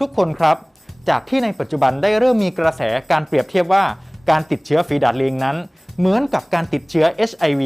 ทุกคนครับ จากที่ในปัจจุบันได้เริ่มมีกระแสการเปรียบเทียบว่าการติดเชื้อฝีดาดลิงนั้น เหมือนกับการติดเชื้อ HIV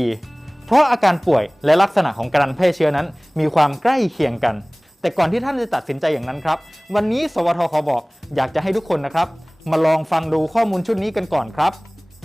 เพราะอาการป่วยและลักษณะของการแพร่เชื้อนั้น มีความใกล้เคียงกัน แต่ก่อนที่ท่านจะตัดสินใจอย่างนั้นครับ วันนี้สวทขอบอกอยากจะให้ทุกคนนะครับ มาลองฟังดูข้อมูลชุดนี้กันก่อนครับ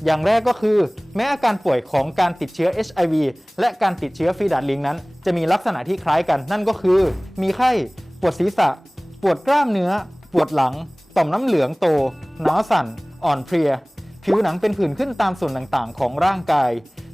อย่างแรกก็คือ แม้อาการป่วยของการติดเชื้อ HIV และการติดเชื้อฟีดาดลิงนั้น จะมีลักษณะที่คล้ายกัน นั่นก็คือ มีไข้ปวดศีรษะ ปวดกล้ามเนื้อ ปวดหลัง ต่อมน้ำเหลืองโตหนาวสั่น อ่อนเพลีย ผิวหนังเป็นผื่นขึ้นตามส่วนต่างๆ ของร่างกาย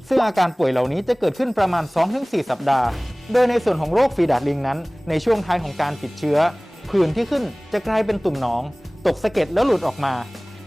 ซึ่งอาการป่วยเหล่านี้จะเกิดขึ้นประมาณ 2-4 สัปดาห์ โดยในส่วนของโรคฟีดาดลิงนั้น ในช่วงท้ายของการติดเชื้อ ผื่นที่ขึ้นจะกลายเป็นตุ่มหนอง ตกสะเก็ดแล้วหลุดออกมา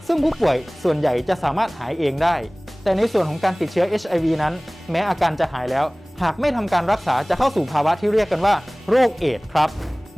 ซึ่งผู้ป่วยส่วนใหญ่จะสามารถหายเองได้ แต่ในส่วนของการติดเชื้อ HIV นั้น แม้อาการจะหายแล้ว หากไม่ทำการรักษาจะเข้าสู่ภาวะที่เรียกกันว่า โรคเอดส์ครับ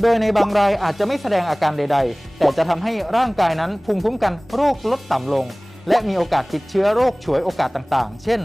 โดยในบางรายอาจจะไม่แสดงอาการใด ๆ แต่จะทำให้ร่างกายนั้นภูมิคุ้มกันโรคลดต่ำลง และมีโอกาสติดเชื้อโรคฉวยโอกาสต่างๆ เช่น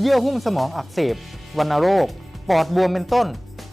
เยื่อหุ้มสมองอักเสบวัณโรค ปอดบวมเป็นต้น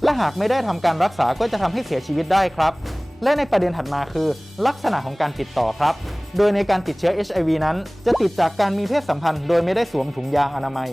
และหากไม่ได้ทำการรักษาก็จะทำให้เสียชีวิตได้ครับ และในประเด็นถัดมาคือ ลักษณะของการติดต่อครับ โดยในการติดเชื้อ HIV นั้น จะติดจากการมีเพศสัมพันธ์ โดยไม่ได้สวมถุงยางอนามัย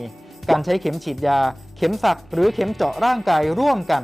การใช้เข็มฉีดยา เข็มสักหรือเข็มเจาะร่างกายร่วมกัน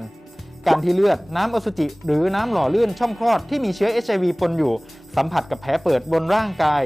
การที่เลือดน้ำอสุจิ หรือน้ำหล่อลื่นช่องคลอดที่มีเชื้อ HIV ปนอยู่ สัมผัสกับแผลเปิดบนร่างกาย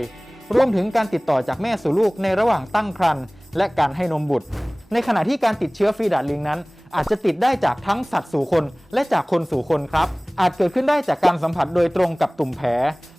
รวมถึงการติดต่อจากแม่สู่ลูกในระหว่างตั้งครรภ์และการให้นมบุตร ในขณะที่การติดเชื้อฟีดาดลิงนั้น อาจจะติดได้จากทั้งสัตว์สู่คน และจากคนสู่คนครับ อาจเกิดขึ้นได้จากการสัมผัสโดยตรงกับตุ่มแผล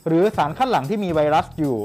หรือสารคัดหลั่งที่มีไวรัสอยู่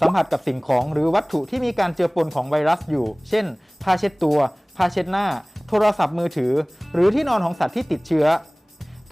สัมผัสกับสิ่งของหรือวัตถุที่มีการเจือปนของไวรัสอยู่ เช่น ผ้าเช็ดตัว ผ้าเช็ดหน้า โทรศัพท์มือถือ หรือที่นอนของสัตว์ที่ติดเชื้อ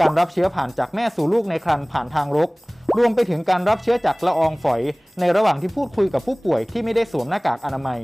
การรับเชื้อผ่านจากแม่สู่ลูกในครรภ์ผ่านทางรก รวมไปถึงการรับเชื้อจากละอองฝอย ในระหว่างที่พูดคุยกับผู้ป่วยที่ไม่ได้สวมหน้ากากอนามัย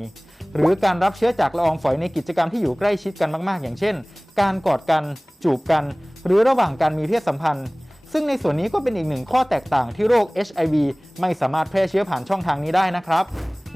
หรือการรับเชื้อจากละอองฝอยในกิจกรรมที่อยู่ใกล้ชิดกันมาก ๆ อย่างเช่น การกอดกัน จูบกัน หรือระหว่างการมีเพศสัมพันธ์ ซึ่งในส่วนนี้ก็เป็นอีกหนึ่งข้อแตกต่างที่โรค HIV ไม่สามารถแพร่เชื้อผ่านช่องทางนี้ได้นะครับ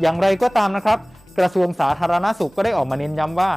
อย่างไรก็ตามนะครับ กระทรวงสาธารณสุขก็ได้ออกมาเน้นย้ำว่า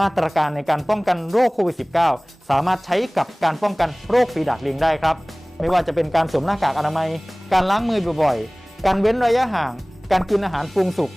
มาตรการในการป้องกันโรคโควิด -19 สามารถใช้กับการป้องกันโรคฝีดาดลิงได้ครับ ไม่ว่าจะเป็นการสวมหน้ากากอนามัย การล้างมือบ่อยๆ การเว้นระยะห่าง การกินอาหารปรุงสุก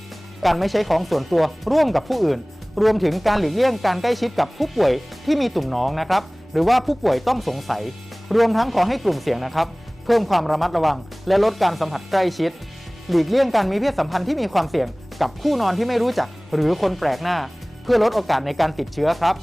การไม่ใช้ของส่วนตัวร่วมกับผู้อื่น รวมถึงการหลีกเลี่ยงการใกล้ชิดกับผู้ป่วยที่มีตุ่มน้องนะครับ หรือว่าผู้ป่วยต้องสงสัย รวมทั้งขอให้กลุ่มเสี่ยงนะครับ เพิ่มความระมัดระวัง และลดการสัมผัสใกล้ชิด หลีกเลี่ยงการมีเพศสัมพันธ์ที่มีความเสี่ยงกับคู่นอนที่ไม่รู้จักหรือคนแปลกหน้า เพื่อลดโอกาสในการติดเชื้อครับ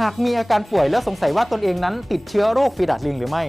หากมีอาการป่วยและสงสัยว่าตนเองนั้น ติดเชื้อโรคฟีดาดลิงหรือไม่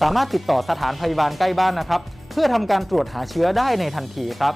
สามารถติดต่อสถานพยาบาลใกล้บ้านนะครับ เพื่อทำการตรวจหาเชื้อได้ในทันทีครับ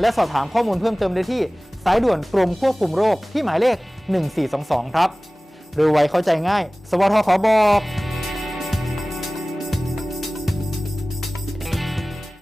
และสอบถามข้อมูลเพิ่มเติมได้ที่ สายด่วนกรมควบคุมโรคที่หมายเลข 1422 ครับ หรือไว้เข้าใจง่าย สวทขอบอก